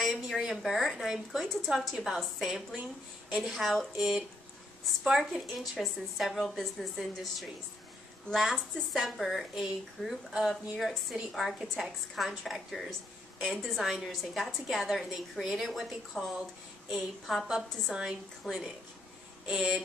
I'm Miriam Burr, and I'm going to talk to you about sampling and how it sparked an interest in several business industries. Last December, a group of New York City architects, contractors, and designers, they got together and they created what they called a pop-up design clinic. And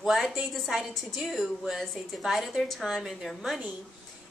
what they decided to do was they divided their time and their money,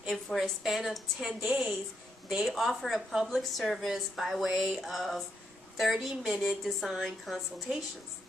and for a span of 10 days, they offer a public service by way of 30-minute design consultations.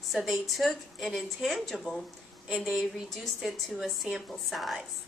So they took an intangible and they reduced it to a sample size.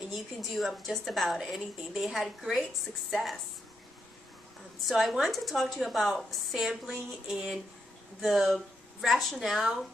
And you can do just about anything. They had great success. Um, so I want to talk to you about sampling and the rationale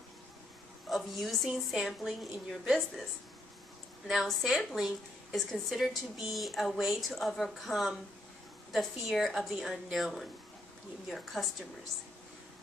of using sampling in your business. Now sampling is considered to be a way to overcome the fear of the unknown your customers.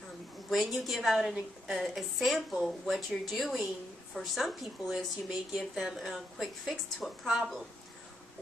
Um, when you give out an, a, a sample, what you're doing for some people is you may give them a quick fix to a problem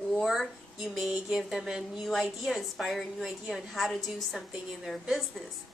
or you may give them a new idea, inspire a new idea on how to do something in their business.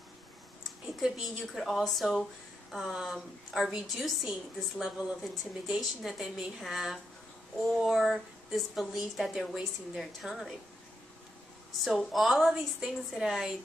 It could be you could also um, are reducing this level of intimidation that they may have or this belief that they're wasting their time. So all of these things that I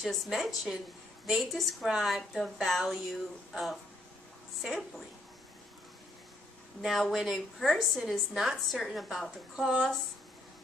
just mentioned, they describe the value of sampling. Now when a person is not certain about the cost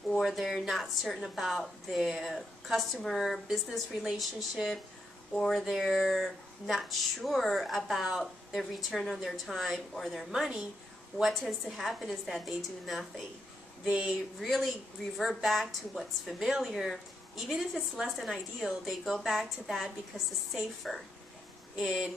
or they're not certain about the customer business relationship or they're not sure about the return on their time or their money, what tends to happen is that they do nothing. They really revert back to what's familiar. Even if it's less than ideal, they go back to that because it's safer. And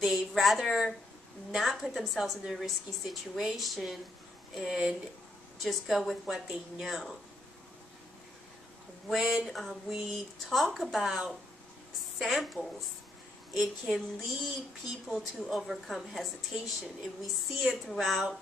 they rather not put themselves in a risky situation and just go with what they know. When um, we talk about samples, it can lead people to overcome hesitation. And we see it throughout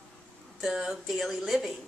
the daily living.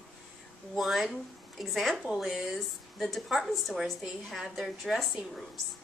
One example is the department stores. They have their dressing rooms.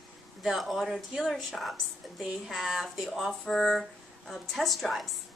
The auto dealer shops, they have, they offer um, test drives.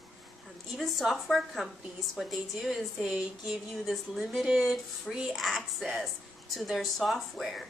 Um, even software companies, what they do is they give you this limited free access to their software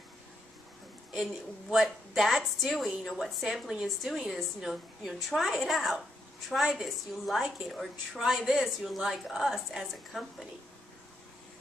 and what that's doing, you know, what sampling is doing is, you know, you know, try it out. Try this, you like it, or try this, you like us as a company.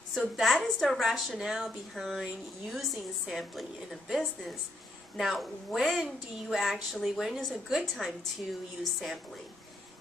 So that is the rationale behind using sampling in a business. Now, when do you actually, when is a good time to use sampling?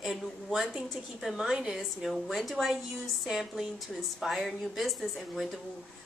And one thing to keep in mind is, you know, when do I use sampling to inspire new business and when do,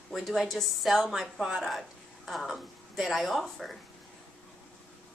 when do I just sell my product? Um, that I offer.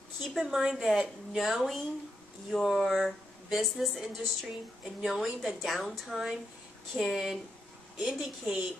Keep in mind that knowing your business industry and knowing the downtime can indicate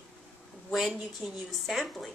when you can use sampling.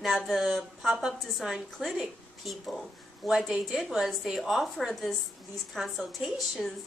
Now the pop-up design clinic people, what they did was they offer this these consultations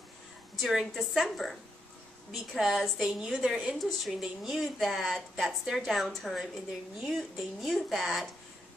during December because they knew their industry and they knew that that's their downtime and they knew they knew that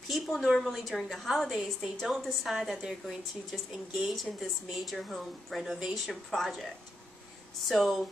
people normally during the holidays, they don't decide that they're going to just engage in this major home renovation project. So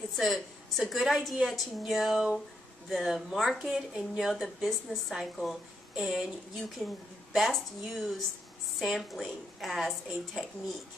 it's a, it's a good idea to know the market and know the business cycle and you can best use sampling as a technique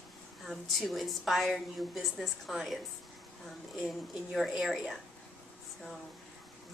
um, to inspire new business clients um, in, in your area. So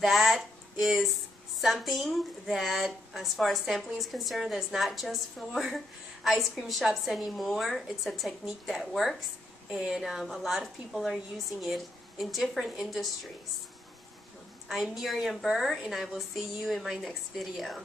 that is something that, as far as sampling is concerned, is not just for ice cream shops anymore. It's a technique that works, and um, a lot of people are using it in different industries. I'm Miriam Burr, and I will see you in my next video.